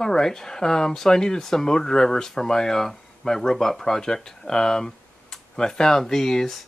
All right, um, so I needed some motor drivers for my uh, my robot project, um, and I found these,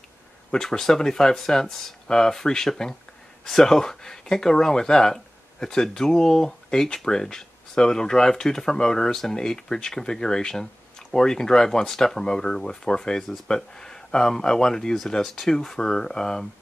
which were 75 cents, uh, free shipping. So can't go wrong with that. It's a dual H-bridge, so it'll drive two different motors in an H-bridge configuration, or you can drive one stepper motor with four phases. But um, I wanted to use it as two for um,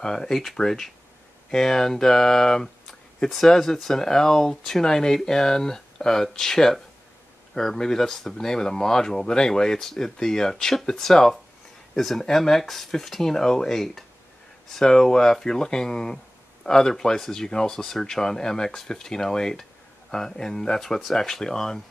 uh, H-bridge, and um, it says it's an L298N uh, chip, or maybe that's the name of the module. But anyway, it's it, the uh, chip itself is an MX1508. So uh, if you're looking other places, you can also search on MX1508, uh, and that's what's actually on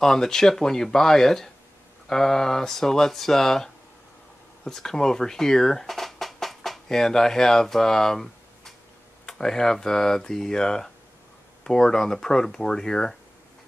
on the chip when you buy it. Uh, so let's uh, let's come over here, and I have. Um, I have uh, the uh, board on the proto board here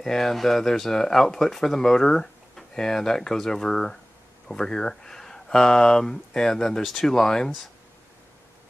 and uh, there's an output for the motor and that goes over over here. Um, and then there's two lines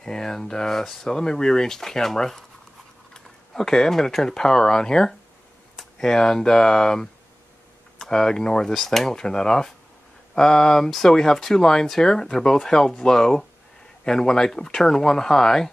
and uh, so let me rearrange the camera. Okay I'm going to turn the power on here and um, uh, ignore this thing we'll turn that off. Um, so we have two lines here they're both held low and when I turn one high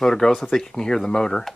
motor goes. I think you can hear the motor.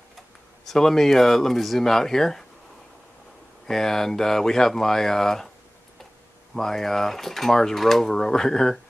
So let me uh, let me zoom out here, and uh, we have my uh, my uh, Mars rover over here.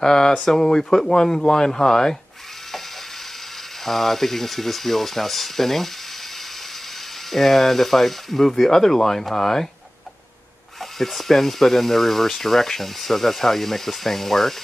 Uh, so when we put one line high, uh, I think you can see this wheel is now spinning. And if I move the other line high, it spins but in the reverse direction. So that's how you make this thing work.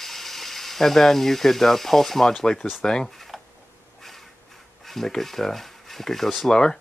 And then you could pulse modulate this thing make it uh, make it go slower.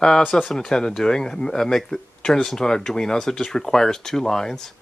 Uh, so that's what I intended doing. Uh, make the, turn this into an Arduino. So it just requires two lines.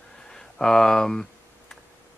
Um,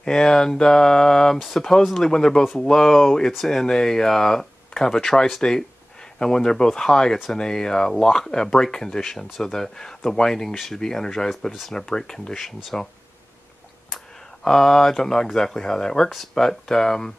and um, supposedly when they're both low, it's in a uh, kind of a tri-state, and when they're both high, it's in a uh, lock a brake condition. So the the winding should be energized, but it's in a brake condition. So uh, I don't know exactly how that works, but um,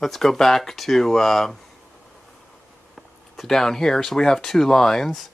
let's go back to to down here. So we have two lines.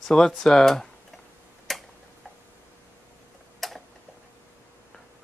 So let's uh,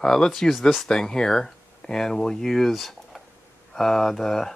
uh, let's use this thing here, and we'll use uh, the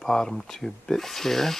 bottom two bits here.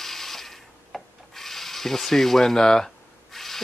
You can see when uh,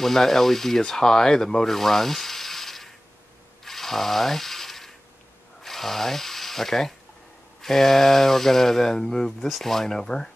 when that LED is high, the motor runs. High, high, okay. And we're to then move this line over.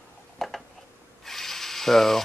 So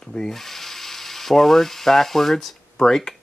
it'll be forward, backwards, brake,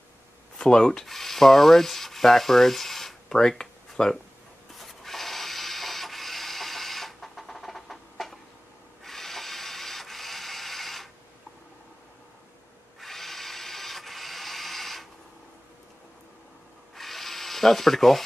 float, forwards, backwards, brake, float. that's pretty cool.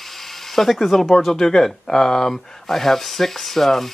So I think these little boards will do good. Um, I have six um,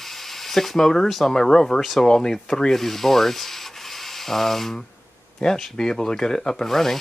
six motors on my rover, so I'll need three of these boards. Um, yeah, should be able to get it up and running.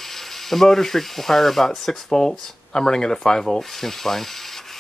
The motors require about 6 volts. I'm running it at 5 volts, seems fine.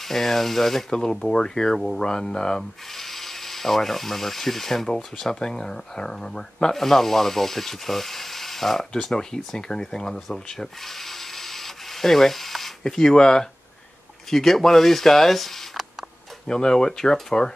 And I think the little board here will run, um, oh, I don't remember, 2 to 10 volts or something. I don't, I don't remember. Not, not a lot of voltage. It's a, uh, there's no heat sink or anything on this little chip. Anyway, if you, uh, if you get one of these guys, you'll know what you're up for.